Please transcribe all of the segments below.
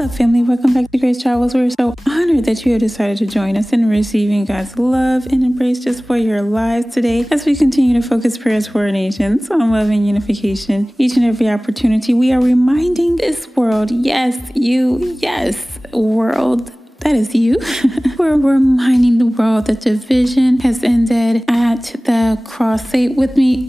Up, family? Welcome back to Grace Travels. We're so honored that you have decided to join us in receiving God's love and embrace just for your lives today as we continue to focus prayers for our nations on love and unification. Each and every opportunity, we are reminding this world, yes, you, yes, world, that is you. We're reminding the world that division has ended at the cross. Say it with me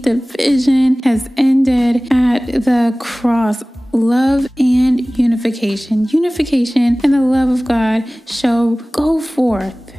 division has ended at the cross. Love and unification. Unification and the love of God shall go forth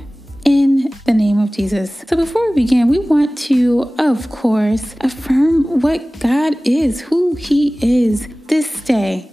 in the name of Jesus. So before we begin, we want to, of course, affirm what God is, who He is. This day,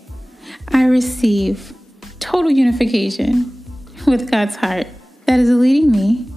I receive total unification with God's heart that is leading me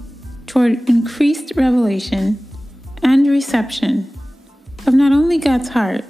toward increased revelation and reception of not only God's heart,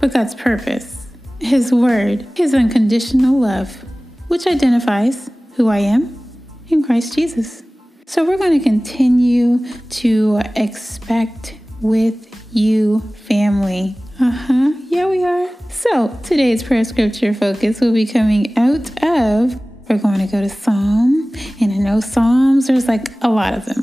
but God's purpose, His word, His unconditional love, which identifies who I am in Christ Jesus. So we're going to continue to expect with you, family. Uh huh. Yeah, we are. So today's prayer scripture focus will be coming out of we're going to go to Psalm. And I know Psalms, there's like a lot of them,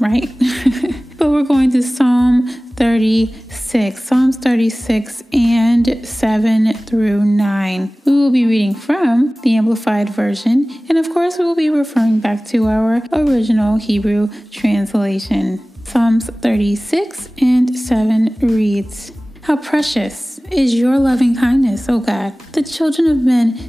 right? but we're going to Psalm 36, Psalms 36 and 7 through 9. We will be reading from the Amplified Version, and of course, we will be referring back to our original Hebrew translation. Psalms 36 and 7 reads, How precious is your loving kindness, O God! The children of men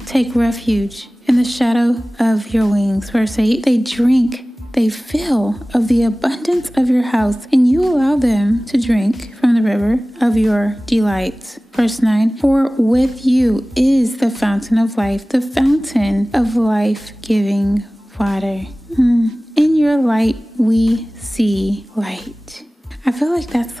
take refuge in the shadow of your wings. Verse 8 They drink, they fill of the abundance of your house, and you allow them to drink from the river of your delights. Verse 9 For with you is the fountain of life, the fountain of life giving water. Mm. In your light, we see light. I feel like that's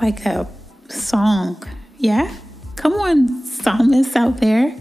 like a song. Yeah? Come on, psalmists out there.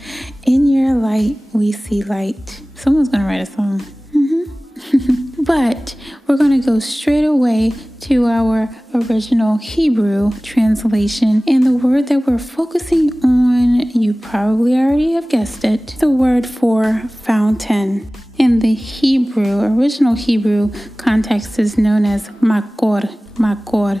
In your light, we see light. Someone's to write a song. Mm-hmm. but we're to go straight away to our original Hebrew translation. And the word that we're focusing on, you probably already have guessed it, the word for fountain. In the Hebrew, original Hebrew context is known as makor makor.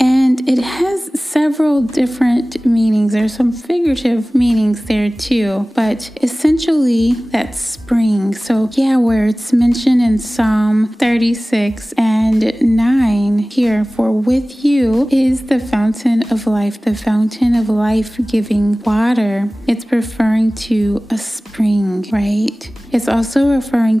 And it has several different meanings. There's some figurative meanings there too, but essentially that's spring. So, yeah, where it's mentioned in Psalm 36 and 9 here, for with you is the fountain of life, the fountain of life giving water. It's referring to a spring, right? It's also referring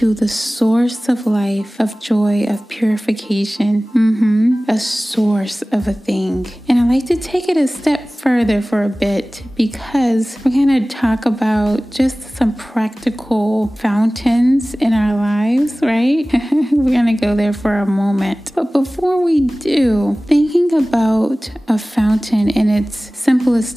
to the source of life, of joy, of purification. Mm-hmm. A source of a thing. And I like to take it a step further for a bit because we're going to talk about just some practical fountains in our lives, right? we're going to go there for a moment. But before we do, thinking about a fountain in its simplest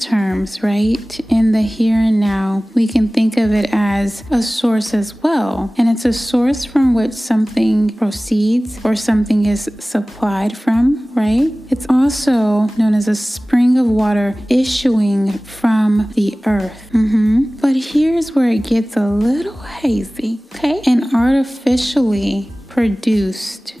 terms, right? In the here and now, we can think of it as a source as well. And it's a source from which something proceeds or something is supplied from, right? It's also known as a spring of water issuing from the earth. Mm-hmm. But here's where it gets a little hazy, okay? An artificially produced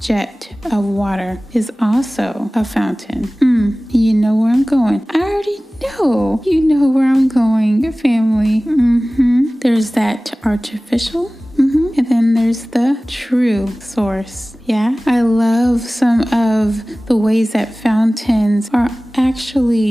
jet of water is also a fountain. Mm, you know where I'm going. I already know. You know where I'm going, Your family. Mm-hmm. There's that artificial Mm-hmm. And then there's the true source. Yeah. I love some of the ways that fountains are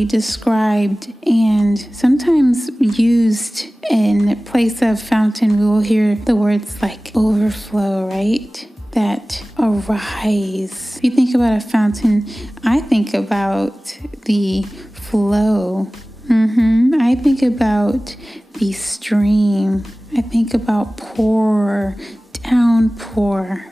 described and sometimes used in place of fountain. We will hear the words like overflow, right? That arise. If you think about a fountain, I think about the flow. Mm-hmm. I think about the stream I think about pour, downpour,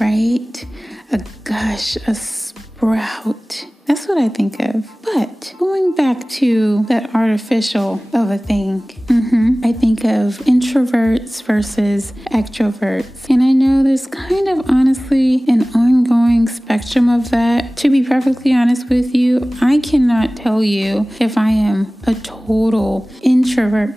right? A gush, a sprout. That's what I think of. But going back to that artificial of a thing, mm-hmm, I think of introverts versus extroverts. And I know there's kind of honestly an ongoing spectrum of that. To be perfectly honest with you, I cannot tell you if I am a total introvert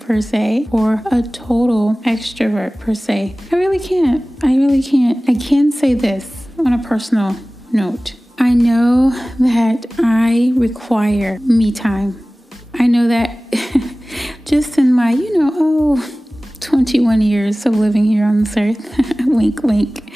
per se or a total extrovert per se. I really can't. I really can't. I can say this on a personal note. I know that I require me time. I know that just in my, you know, oh, 21 years of living here on this earth, wink, wink,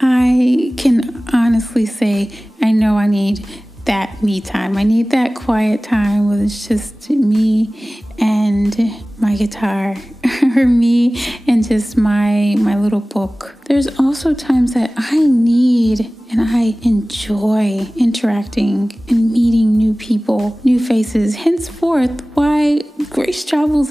I can honestly say I know I need that me time. I need that quiet time it's just me and my guitar or me and just my my little book. There's also times that I need and I enjoy interacting and meeting new people, new faces. Henceforth, why Grace Travels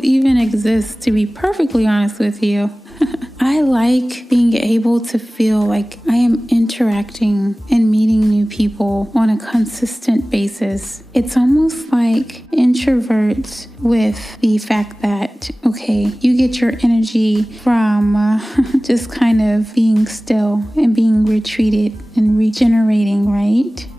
even exists, to be perfectly honest with you. I like being able to feel like I am interacting and meeting new people on a consistent basis. It's almost like introverts with the fact that, okay, you get your energy from uh, just kind of being still and being retreated and regenerating, right?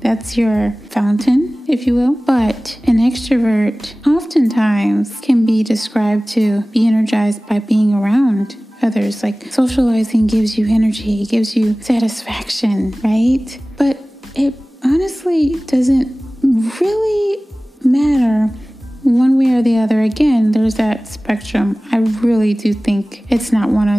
That's your fountain, if you will. But an extrovert oftentimes can be described to be energized by being around others. Like socializing gives you energy, gives you satisfaction, right? But it honestly doesn't really matter one way or the other. Again, there's that spectrum. I really do think it's not one or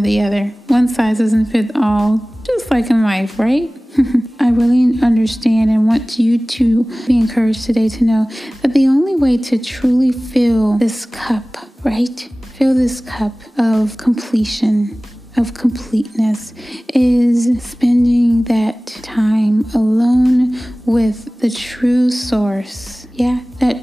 the other. One size doesn't fit all, just like in life, right? I really understand and want you to be encouraged today to know that the only way to truly fill this cup, right? Fill this cup of completion, of completeness, is spending that time alone with the true source. Yeah, that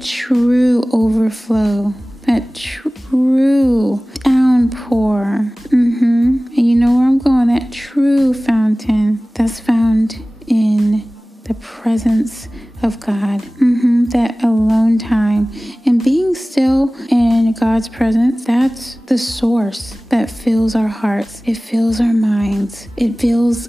true overflow, that true downpour. Mm-hmm. And you know where I'm going, that true fountain that's found in the presence of God. Mm-hmm. That alone time and being still in God's presence, that's the source that fills our hearts. It fills our minds. It fills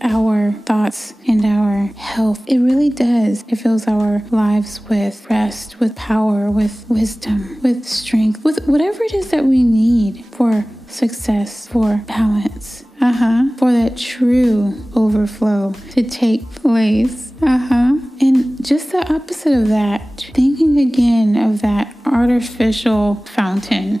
our thoughts and our health. It really does. It fills our lives with rest, with power, with wisdom, with strength, with whatever it is that we need for success, for balance. Uh huh. For that true overflow to take place. Uh huh. And just the opposite of that, thinking again of that artificial fountain.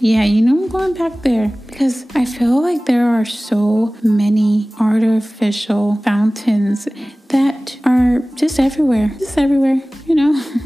Yeah, you know, I'm going back there because I feel like there are so many artificial fountains that are just everywhere, just everywhere, you know.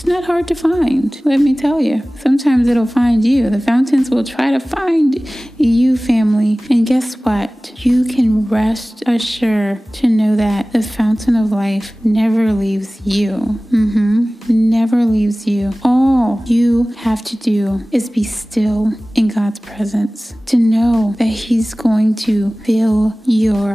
It's not hard to find, let me tell you. Sometimes it'll find you. The fountains will try to find you, family. And guess what? You can rest assured to know that the fountain of life never leaves you. Mm-hmm. Never leaves you. All you have to do is be still in God's presence to know that He's going to fill your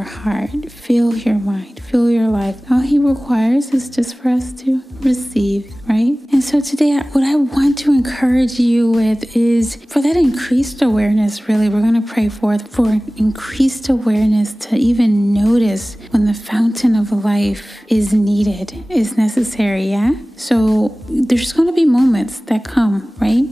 heart, fill your mind, fill your life. All He requires is just for us to receive, right? And so today, what I want to encourage you with is for that increased awareness, really, we're going to pray for, for increased awareness to even notice when the fountain of life is needed, is necessary, yeah? So there's going to be moments that come, right,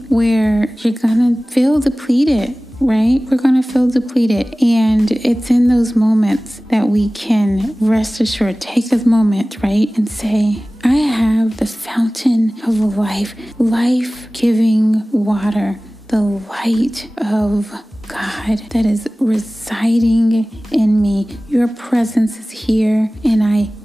where you're going to feel depleted right? We're going to feel depleted. And it's in those moments that we can rest assured, take a moment, right? And say, I have the fountain of life, life giving water, the light of God that is residing in me. Your presence is here, and I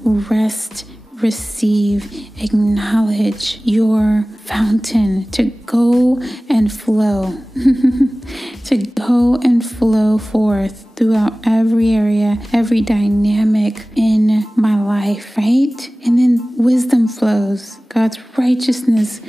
rest receive, acknowledge your fountain to go and flow, to go and flow forth throughout every area, every dynamic in my life, right? And then wisdom flows. God's righteousness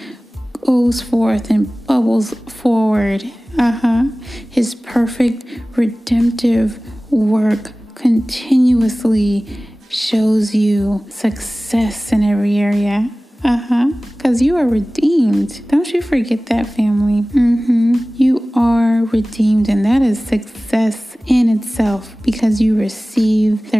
goes forth and bubbles forward. Uh huh. His perfect redemptive work continuously shows you success in every area. Uh huh. Because you are redeemed. Don't you forget that, family. Mm-hmm. You are redeemed, and that is success in itself because you receive the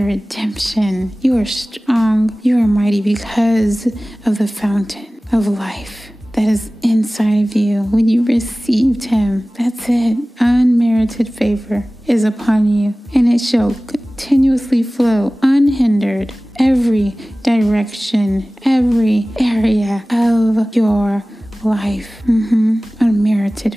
redemption. You are strong. You are mighty because of the fountain of life that is inside of you. When you received Him, that's it. Unmerited favor is upon you, and it shall continuously flow unhindered every direction, every area of your life. Mm-hmm. Unmerited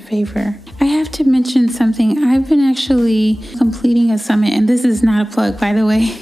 favor. I have to mention something. I've been actually completing a summit, and this is not a plug, by the way,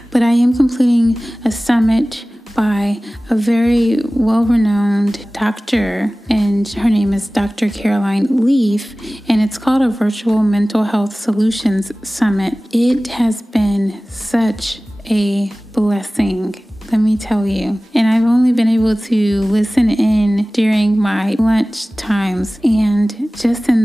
but I am completing a summit by a very well renowned doctor, and her name is Dr. Caroline Leaf, and it's called a Virtual Mental Health Solutions Summit. It has been such a blessing let me tell you. And I've only been able to listen in during my lunch times. And just in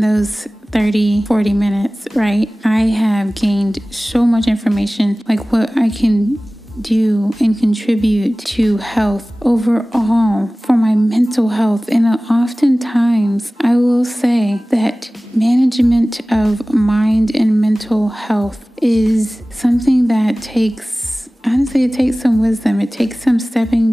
those 30, 40 minutes, right, I have gained so much information, like what I can do and contribute to health overall for my mental health. And oftentimes, I will say that management of mind and mental health is something that takes honestly, it takes some wisdom. It takes some stepping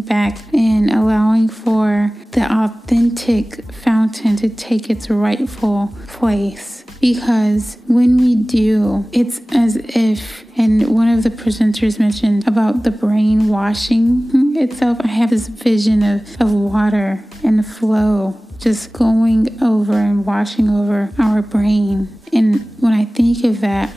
back and allowing for the authentic fountain to take its rightful place because when we do, it's as if, and one of the presenters mentioned about the brain washing itself. I have this vision of, of water and the flow just going over and washing over our brain. And when I think of that,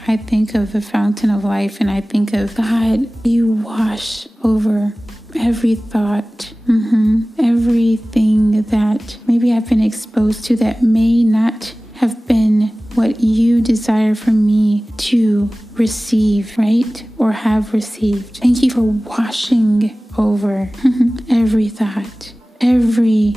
I think of the fountain of life and I think of God, you wash over every thought, mm-hmm, everything that maybe I've been exposed to that may not have been what you desire from me to receive, right? Or have received. Thank you for washing over every thought, every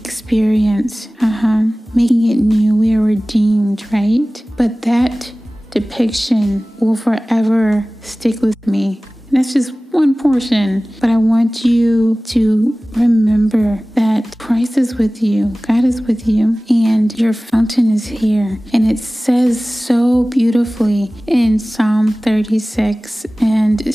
experience, uh-huh, making it new. We are redeemed, right? But that depiction will forever stick with me. And that's just one portion, but I want you to remember that Christ is with you, God is with you, and your fountain is here. And it says so beautifully in Psalm 36 and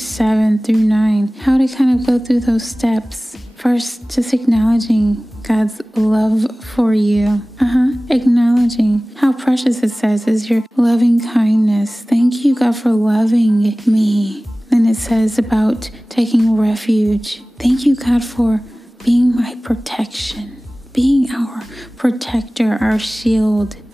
7 through 9 how to kind of go through those steps. First, just acknowledging God's love for you. Uh huh. Acknowledging how precious it says is your loving kindness. Thank you, God, for loving me. It says about taking refuge. Thank you, God, for being my protection, being our protector, our shield,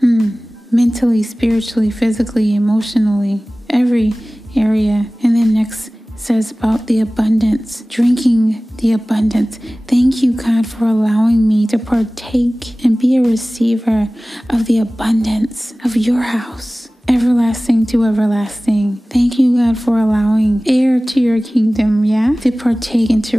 mm, mentally, spiritually, physically, emotionally, every area. And then next says about the abundance, drinking the abundance. Thank you, God, for allowing me to partake and be a receiver of the abundance of your house everlasting to everlasting. Thank you, God, for allowing heir to your kingdom, yeah, to partake and to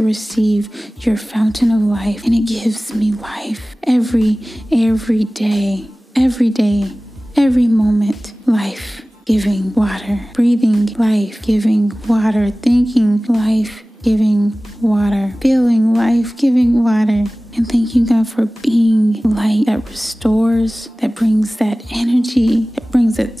receive your fountain of life. And it gives me life every, every day, every day, every moment, life giving water, breathing life giving water, thinking life giving water, feeling life giving water. And thank you, God, for being light that restores, that brings that energy, that brings that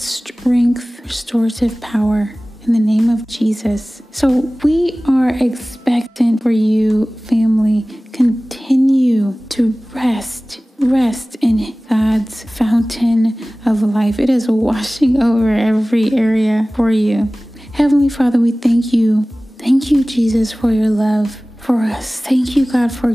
strength, restorative power in the name of Jesus. So we are expectant for you, family. Continue to rest. Rest in God's fountain of life. It is washing over every area for you. Heavenly Father, we thank you. Thank you, Jesus, for your love for us. Thank you, God, for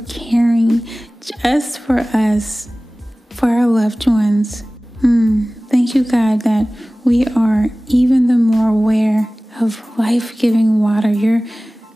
caring just for us, for our loved ones. Mm, thank you, God, that we are even the more aware of life giving water, your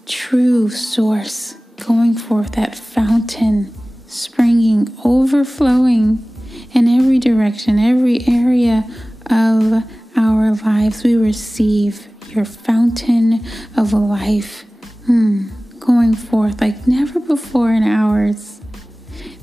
true source, going forth, that fountain springing, overflowing in every direction, every area of our lives. We receive your fountain of life. Hmm going forth like never before in ours.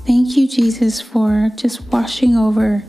Thank you, Jesus, for just washing over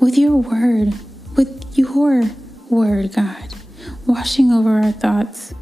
with your word, your word, God, washing over our thoughts,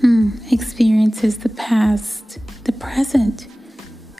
mm, experiences, the past, the present,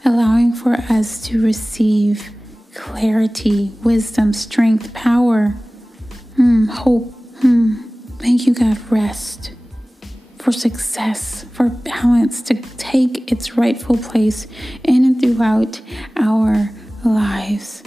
allowing for us to receive clarity, wisdom, strength, power, hmm, hope. Hmm. Thank you, God. Rest for success, for balance to take its rightful place in and throughout our lives.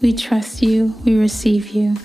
We trust you, we receive you.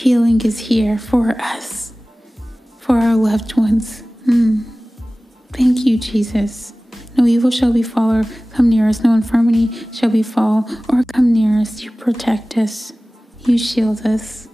Healing is here for us, for our loved ones. Mm. Thank you, Jesus. No evil shall befall or come near us, no infirmity shall befall or come near us. You protect us, you shield us.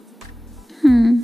Hmm.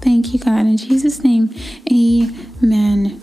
Thank you, God. In Jesus' name, amen.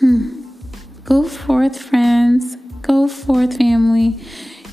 Hmm. Go forth, friends. Go forth, family.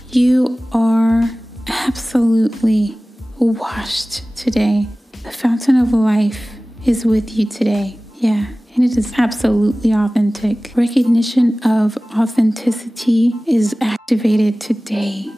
You are absolutely washed today. The fountain of life is with you today. Yeah, and it is absolutely authentic. Recognition of authenticity is activated today.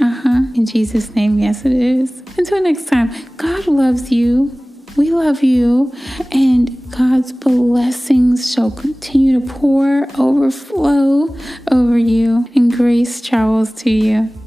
Uh huh. In Jesus' name, yes, it is. Until next time, God loves you. We love you, and God's blessings shall continue to pour, overflow over you, and grace travels to you.